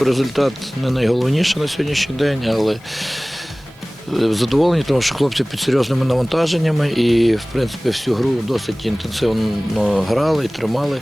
Результат не найголовніше на сьогоднішній день, але е, задоволені, тому що хлопці під серйозними навантаженнями і, в принципі, всю гру досить інтенсивно грали і тримали.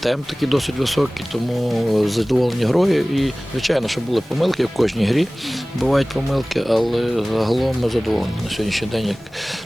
Темп такий досить високий, тому задоволені грою. І, звичайно, що були помилки в кожній грі. Бувають помилки, але загалом ми задоволені на сьогоднішній день. Як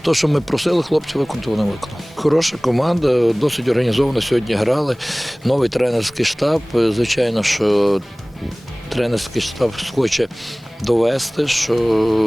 то, що ми просили хлопців виконати, вони виконали. Хороша команда, досить організовано сьогодні грали. Новий тренерський штаб. Звичайно, що тренерський штаб хоче довести, що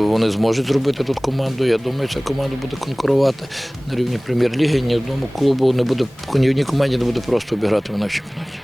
вони зможуть зробити тут команду. Я думаю, ця команда буде конкурувати на рівні прем'єр-ліги. Ні одному клубу не буде, ні одній команді не буде просто обіграти вона в чемпіонаті.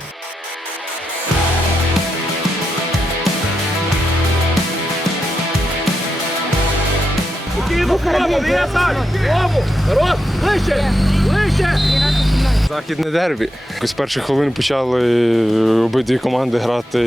Західне дербі. З перших хвилин почали е, обидві команди грати,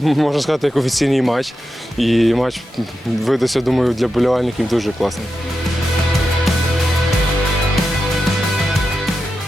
можна сказати, як офіційний матч. І матч видався, думаю, для болівальників дуже класний.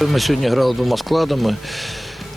Ми сьогодні грали двома складами.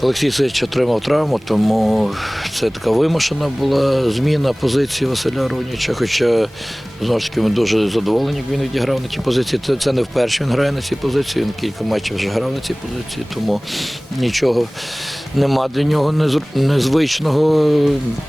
Олексій Сич отримав травму, тому це така вимушена була зміна позиції Василя Руніча. Хоча знову ж таки ми дуже задоволені, як він відіграв на тій позиції. Це, це не вперше він грає на цій позиції. Він кілька матчів вже грав на цій позиції, тому нічого нема для нього незвичного.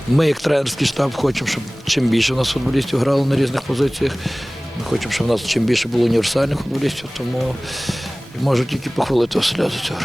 Ми, як тренерський штаб, хочемо, щоб чим більше у нас футболістів грало на різних позиціях. Ми хочемо, щоб у нас чим більше було універсальних футболістів, тому можу тільки похвалити Василя за цього.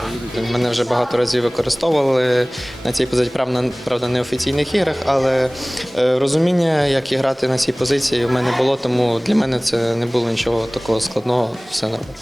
Мене вже багато разів використовували на цій позиції, правда, правда, не в офіційних іграх, але е, розуміння, як і грати на цій позиції, в мене було, тому для мене це не було нічого такого складного, все нормально.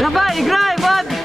Давай, играй, Ваня!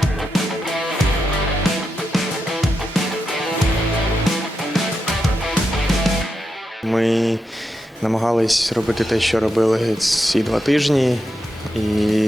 Ми намагались робити те, що робили ці два тижні. І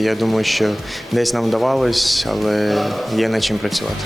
я думаю, що десь нам вдавалось, але є над чим працювати.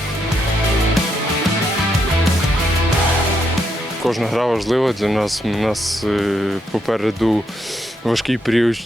Кожна гра важлива для нас. У нас е, попереду важкий період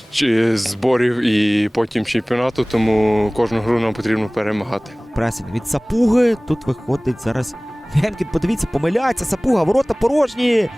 зборів і потім чемпіонату, тому кожну гру нам потрібно перемагати. Пресинг від Сапуги. Тут виходить зараз. Гемкін, подивіться, помиляється. Сапуга, ворота порожні.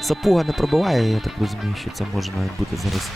Сапуга не пробиває. Я так розумію, що це може навіть бути зараз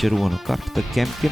червона картка. Кемпін.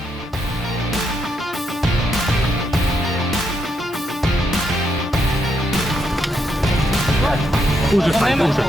Ужас, ужас.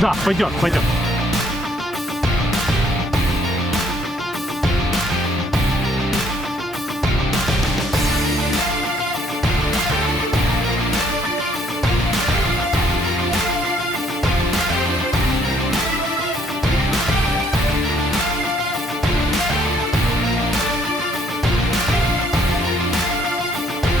Да, пойдет, пойдет.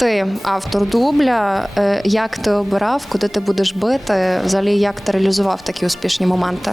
Ти автор дубля. Е, Як ти обирав, куди ти будеш бити? Взагалі, як ти реалізував такі успішні моменти?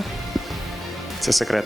Це секрет.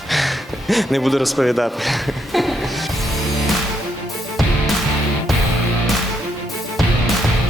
Не буду розповідати.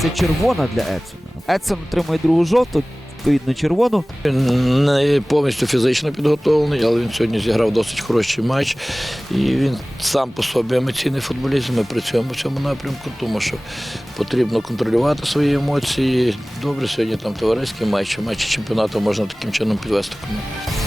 Це червона для Едсона. Едсон отримує другу жовту, відповідно червону. Не повністю фізично підготовлений, але він сьогодні зіграв досить хороший матч. І він сам по собі емоційний футболіст. Ми працюємо в цьому напрямку, тому що потрібно контролювати свої емоції. Добре, сьогодні там товариський матч, матчі чемпіонату можна таким чином підвести команду.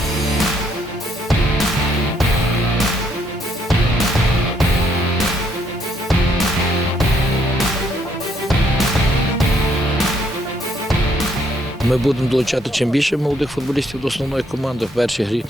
Ми будемо долучати чим більше молодих футболістів до основної команди. В першій грі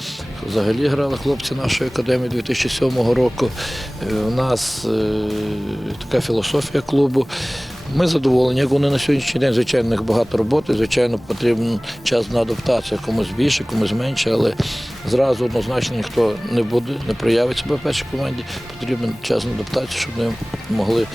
взагалі грали хлопці нашої академії 2007 року. Е, У нас е, така філософія клубу. Ми задоволені, як вони на сьогоднішній день. Звичайно, у них багато роботи. Звичайно, потрібен час на адаптацію, комусь більше, комусь менше, але зразу однозначно ніхто не буде, не проявить себе в першій команді. Потрібен час на адаптацію, щоб вони могли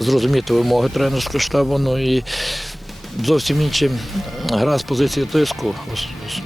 зрозуміти вимоги тренерського штабу. Ну і зовсім інші гра з позиції тиску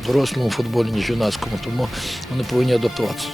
в дорослому футболі, ніж юнацькому, тому вони повинні адаптуватися.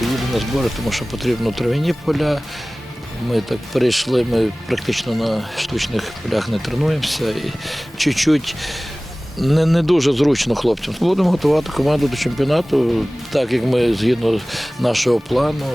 Їду на збори, тому що потрібно трав'яні поля, Ми так перейшли, ми практично на штучних полях не тренуємося. І чуть-чуть не, не дуже зручно хлопцям. Будемо готувати команду до чемпіонату, так як ми згідно нашого плану.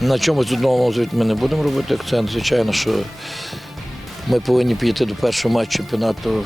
На чомусь одному ми не будемо робити акцент. Звичайно, що ми повинні підійти до першого матчу чемпіонату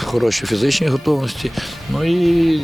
в хорошій фізичній готовності. Ну і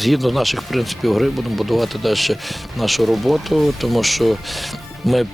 згідно наших принципів гри будемо будувати далі нашу роботу, тому що ми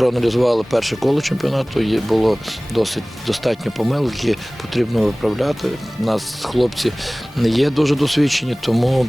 проаналізували перше коло чемпіонату, було досить достатньо помилок, які потрібно виправляти. У нас хлопці не є дуже досвідчені, тому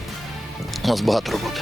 у нас багато роботи.